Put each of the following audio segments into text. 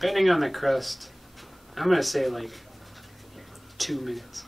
Depending on the crust, I'm gonna say like two minutes.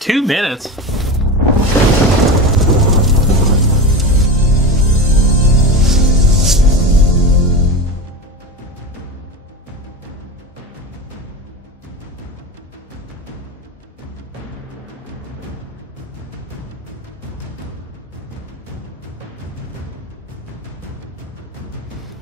Two minutes.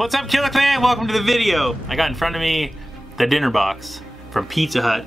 What's up, Killer Clan? Welcome to the video. I got in front of me the dinner box from Pizza Hut.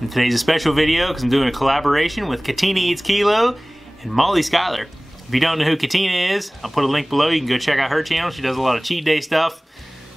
And today's a special video because I'm doing a collaboration with Katina Eats Kilo and Molly Schuyler. If you don't know who Katina is, I'll put a link below. You can go check out her channel. She does a lot of cheat day stuff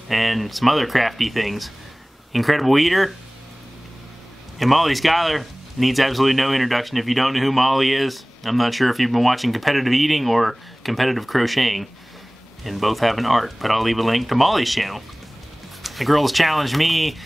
and some other crafty things. Incredible eater. And Molly Schuyler needs absolutely no introduction. If you don't know who Molly is, I'm not sure if you've been watching competitive eating or competitive crocheting and both have an art, but I'll leave a link to Molly's channel. The girls challenged me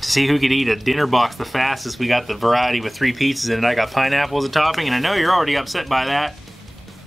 to see who could eat a dinner box the fastest. We got the variety with three pizzas in it. I got pineapple as a topping, and I know you're already upset by that,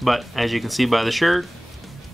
but as you can see by the shirt,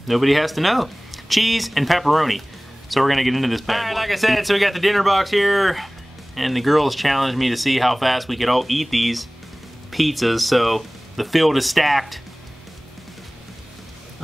nobody has to know. Cheese and pepperoni. So we're gonna get into this bad right, like I said, so we got the dinner box here, and the girls challenged me to see how fast we could all eat these pizzas. So the field is stacked.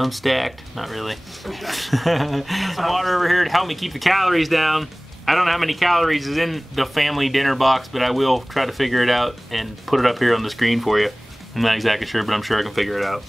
I'm stacked, not really. Some water over here to help me keep the calories down. I don't know how many calories is in the family dinner box, but I will try to figure it out and put it up here on the screen for you. I'm not exactly sure, but I'm sure I can figure it out.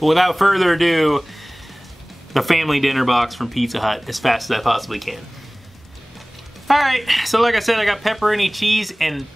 But without further ado, the family dinner box from Pizza Hut as fast as I possibly can. Alright, so like I said, I got pepperoni, cheese, and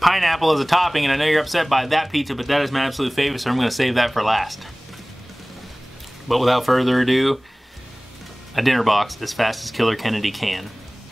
pineapple as a topping, and I know you're upset by that pizza, but that is my absolute favorite, so I'm going to save that for last. But without further ado, a dinner box as fast as Killer Kennedy can.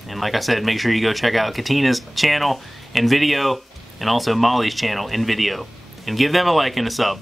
And like I said, make sure you go check out Katina's channel and video, and also Molly's channel and video. And give them a like and a sub.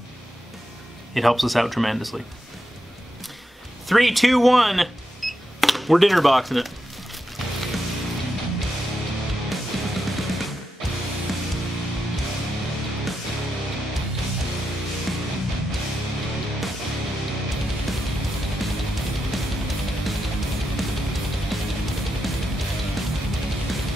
It helps us out tremendously. Three, two, one. We're dinner boxing it.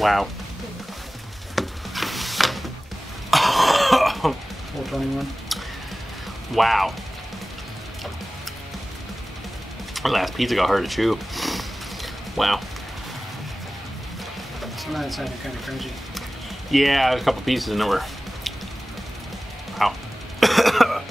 Wow. 421. Wow. That last pizza got hard to chew. Wow. Some of that sounded kind of crunchy. Yeah, a couple pieces and there were. Wow.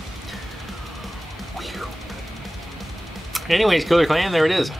Anyways, Killer Clan, there it is.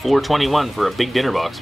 421 for a big dinner box.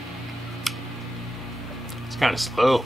Kind of slow.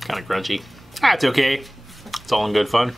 Kind of crunchy. That's okay. It's all in good fun.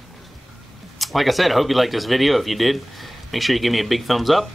Like I said, I hope you liked this video. If you did, make sure you give me a big thumbs up.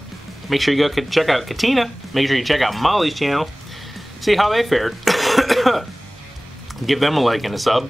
Make sure you go check out Katina. Make sure you check out Molly's channel. See how they fared. give them a like and a sub.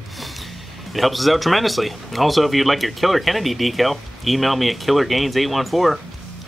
It helps us out tremendously. And also, if you'd like your Killer Kennedy decal, email me at killergainz814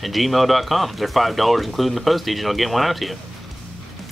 at gmail.com. They're $5 including the postage, and I'll get one out to you.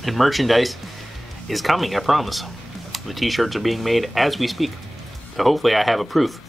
And merchandise is coming, I promise. The t-shirts are being made as we speak. So hopefully I have a proof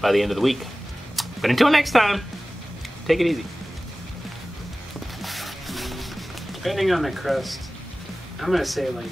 by the end of the week. But until next time, take it easy. Depending on the crust, I'm gonna say like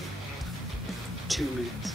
two minutes.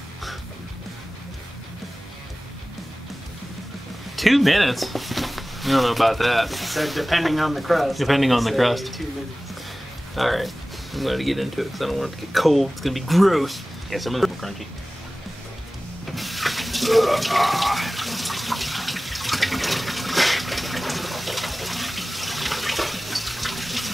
Two minutes? I don't know about that. So depending on the crust. Depending on the crust. Two minutes. All right, I'm going to get into it because I don't want it to get cold. It's going to be gross. Yeah, some of them are crunchy.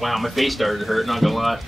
Wow, my face started to hurt, not gonna lie.